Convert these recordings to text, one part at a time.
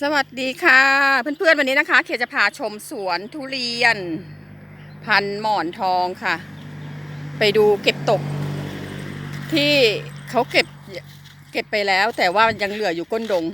สวัสดีค่ะ เพื่อนๆวันนี้นะคะ เขตจะพาชมสวนทุเรียน พันหมอนทองค่ะ ไปดูเก็บตก ที่เขาเก็บเก็บไปแล้ว แต่ว่ายังเหลืออยู่ก้นดง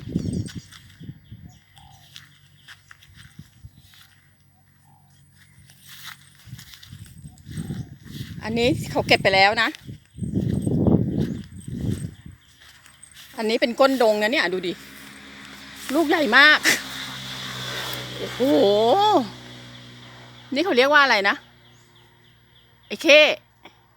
อันนี้เขาเก็บไปแล้วนะ อันนี้เป็นก้นดงนะเนี่ยดูดิ ลูกใหญ่มาก โอ้โห นี่เขาเรียกว่าอะไรนะ ไอ้เค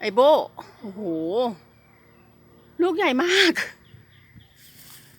ไอ้โบ โอ้โห ลูกใหญ่มาก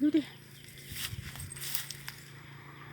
ดูดิ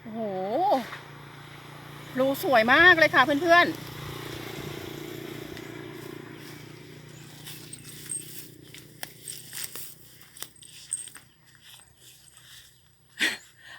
โอ้โหรูสวยมากเลยค่ะเพื่อนๆ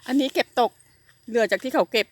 อันนี้เก็บตกเหลือจากที่เขาเก็บ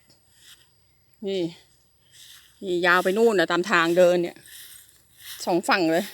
นี่นี่ยาวไปนู่นนะตามทางเดินเนี่ยสองฝั่งเลย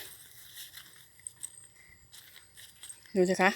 ดูสิคะ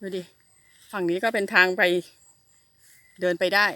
ดูดิฝั่งนี้ก็เป็นทางไปเดินไปได้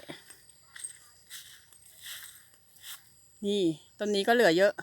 นี่ต้นนี้ก็เหลือเยอะ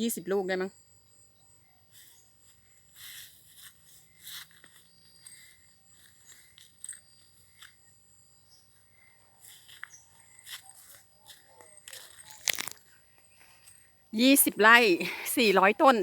ยี่สิบลูกได้มั้ง ยี่สิบไร่สี่ร้อยต้น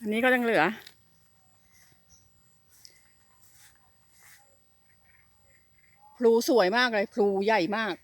อันนี้ก็ยังเหลือ พลูสวยมากเลย พลูใหญ่มาก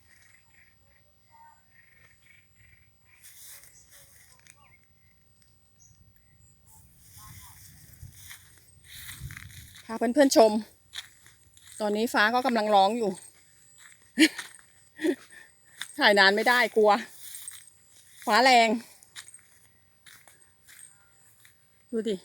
พาเพื่อนๆชม ตอนนี้ฟ้าก็กำลังร้องอยู่ ถ่ายนานไม่ได้กลัว ฟ้าแรง ดูดิ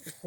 โอ้โห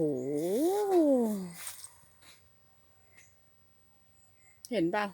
เห็นเปล่า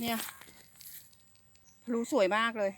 เนี่ยพลูสวยมากเลย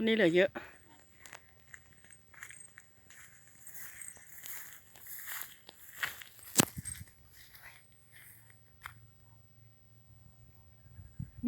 นนี้เหลือเยอะ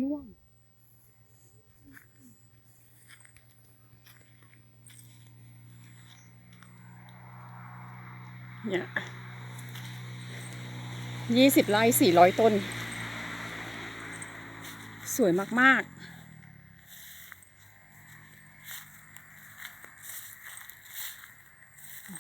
ร่วงเนี่ยยี่สิบไร่สี่ร้อยต้น สวยมาก ๆ อืม ดู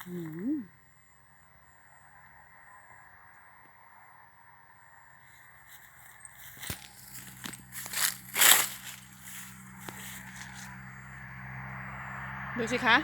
สิคะ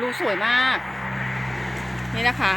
รูสวยมาก นี่นะคะ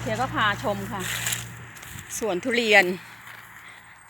เทียก็พาชมค่ะ สวนทุเรียน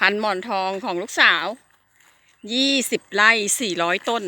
พันหมอนทองของลูกสาว ยี่สิบไร่สี่ร้อยต้น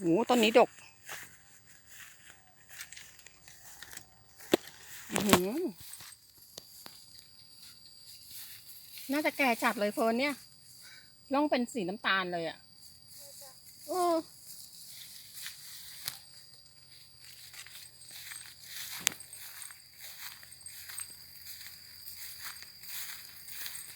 โอ้ต้นนี้ดกหือน่าจะแก่จัดเลยเฟิร์นเนี่ยร่องเป็นสีน้ำตาลเลยอะ่ะโอ้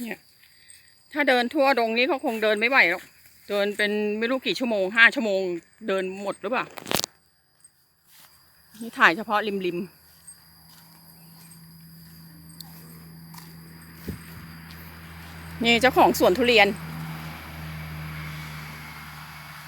เนี่ย ถ้าเดินทั่วดงนี้เขาคงเดินไม่ไหวหรอก เดินเป็นไม่รู้กี่ชั่วโมงห้าชั่วโมง เดินหมดหรือเปล่า นี่ถ่ายเฉพาะริมริมนี่เจ้าของสวนทุเรียน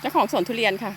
เจ้าของสวนทุเรียนค่ะ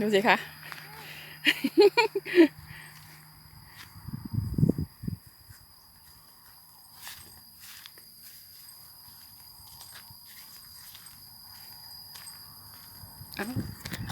ดูสิคะ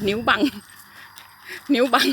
นิ้วบัง นิ้วบัง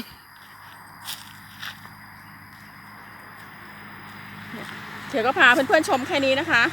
เดี๋ยวก็พาเพื่อนๆชมแค่นี้นะคะ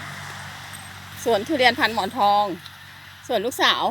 สวนทุเรียนพันหมอนทอง ส่วนลูกสาว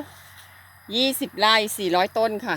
20ไร่400 ต้นค่ะ